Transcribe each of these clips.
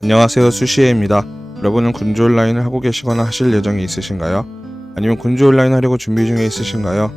안녕하세요 수시에입니다. 여러분은 군주 온라인을 하고 계시거나 하실 예정이 있으신가요? 아니면 군주 온라인 하려고 준비 중에 있으신가요?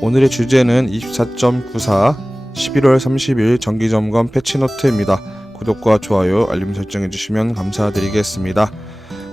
오늘의 주제는 24.94 11월 30일 정기점검 패치노트입니다. 구독과 좋아요, 알림 설정해 주시면 감사드리겠습니다.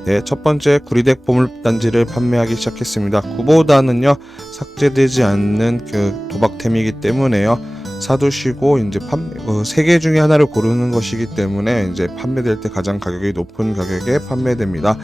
네, 첫 번째 구리덱 보물단지를 판매하기 시작했습니다. 구보다는요 삭제되지 않는 그 도박템이기 때문에요. 사두시고 이제 판매 어, 세개 중에 하나를 고르는 것이기 때문에 이제 판매될 때 가장 가격이 높은 가격에 판매됩니다.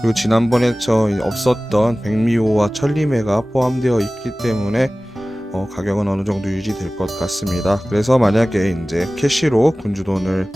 그리고 지난번에 저 없었던 백미호와 천리매가 포함되어 있기 때문에 어, 가격은 어느 정도 유지될 것 같습니다. 그래서 만약에 이제 캐시로 군주돈을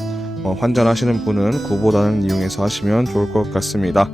어, 환전하시는 분은 구보다는 이용해서 하시면 좋을 것 같습니다.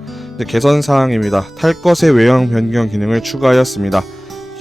개선 사항입니다. 탈 것의 외형 변경 기능을 추가하였습니다.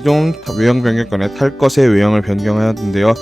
기존 외형 변경권에 탈 것의 외형을 변경하였는데요.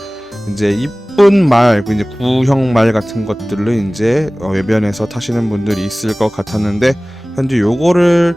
이제 이쁜 말, 그 이제 구형 말 같은 것들을 이제 어, 외변에서 타시는 분들이 있을 것 같았는데 현재 요거를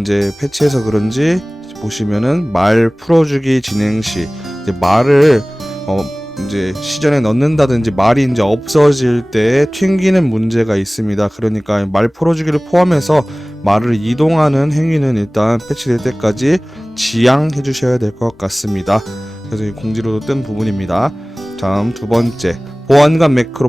이제 패치해서 그런지 보시면은 말 풀어주기 진행 시 이제 말을 어 이제 시전에 넣는다든지 말이 이제 없어질 때 튕기는 문제가 있습니다. 그러니까 말 풀어주기를 포함해서 말을 이동하는 행위는 일단 패치될 때까지 지양해 주셔야 될 것 같습니다. 그래서 이 공지로도 뜬 부분입니다. 다음 두 번째 보안관 매크로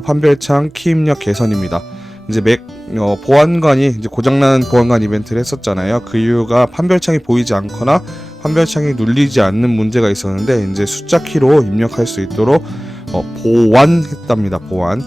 판별창 키 입력 개선입니다. 이제 맥 어, 보안관이 이제 고장난 보안관 이벤트를 했었잖아요. 그 이유가 판별창이 보이지 않거나 판별창이 눌리지 않는 문제가 있었는데 이제 숫자 키로 입력할 수 있도록 어, 보완했답니다. 보완.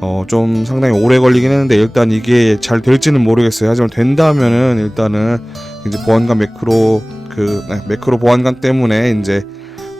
어, 좀 상당히 오래 걸리긴 했는데 일단 이게 잘 될지는 모르겠어요. 하지만 된다면은 일단은 이제 보안관 매크로 그 네, 매크로 보안관 때문에 이제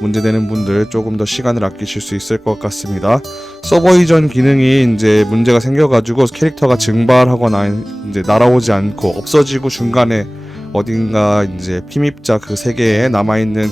문제되는 분들 조금 더 시간을 아끼실 수 있을 것 같습니다. 서버 이전 기능이 이제 문제가 생겨가지고 캐릭터가 증발하거나 이제 날아오지 않고 없어지고 중간에 어딘가 이제 피입자 그세 개에 남아 있는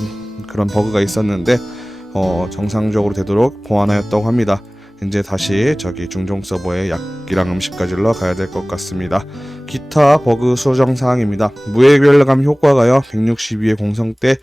그런 버그가 있었는데 어, 정상적으로 되도록 보완하였다고 합니다. 이제 다시 저기 중종 서버에 약이랑 음식 가지러 가야 될 것 같습니다. 기타 버그 수정 사항입니다. 무해별감 효과가요 162회 공성 때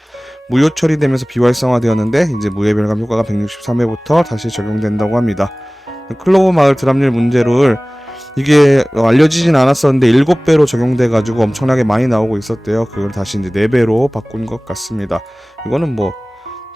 무효 처리되면서 비활성화되었는데 이제 무해별감 효과가 163회부터 다시 적용된다고 합니다. 클로버 마을 드랍률 문제를 이게 알려지진 않았었는데 7배로 적용돼 가지고 엄청나게 많이 나오고 있었대요. 그걸 다시 이제 4배로 바꾼 것 같습니다. 이거는 뭐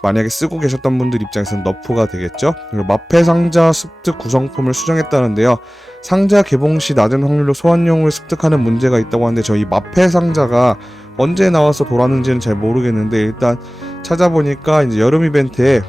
만약에 쓰고 계셨던 분들 입장에서는 너프가 되겠죠. 그리고 마패 상자 습득 구성품을 수정했다는데요. 상자 개봉 시 낮은 확률로 소환용을 습득하는 문제가 있다고 하는데 저희 마패 상자가 언제 나와서 돌았는지는 잘 모르겠는데 일단 찾아보니까 이제 여름 이벤트에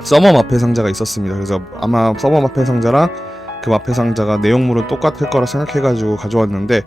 서머 마패 상자가 있었습니다. 그래서 아마 서머 마패 상자랑 그 마패 상자가 내용물은 똑같을 거라 생각해가지고 가져왔는데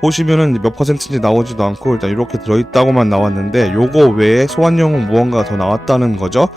보시면은 몇 퍼센트인지 나오지도 않고 일단 이렇게 들어있다고만 나왔는데 요거 외에 소환용은 무언가 더 나왔다는 거죠.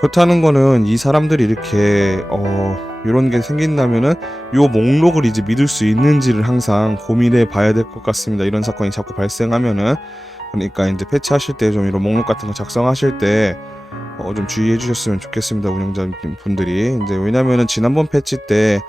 그렇다는 거는 이 사람들이 이렇게 어 이런 게 생긴다면은 요 목록을 이제 믿을 수 있는지를 항상 고민해 봐야 될 것 같습니다. 이런 사건이 자꾸 발생하면은 그러니까 이제 패치하실 때 좀 이런 목록 같은 거 작성하실 때 어, 좀 주의해 주셨으면 좋겠습니다. 운영자 분들이 이제 왜냐면은 지난번 패치 때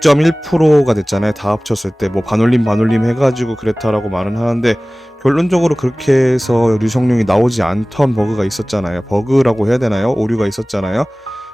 100.1%가 됐잖아요. 다 합쳤을 때 뭐 반올림 반올림 해가지고 그랬다라고 말은 하는데 결론적으로 그렇게 해서 류성룡이 나오지 않던 버그가 있었잖아요. 버그라고 해야 되나요? 오류가 있었잖아요.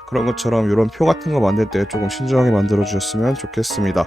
그런 것처럼 이런 표 같은 거 만들 때 조금 신중하게 만들어 주셨으면 좋겠습니다.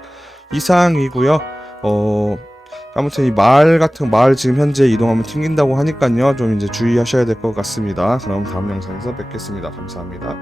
이상이고요. 어 아무튼 이 마을 같은 마을 지금 현재 이동하면 튕긴다고 하니까요. 좀 이제 주의하셔야 될 것 같습니다. 그럼 다음 영상에서 뵙겠습니다. 감사합니다.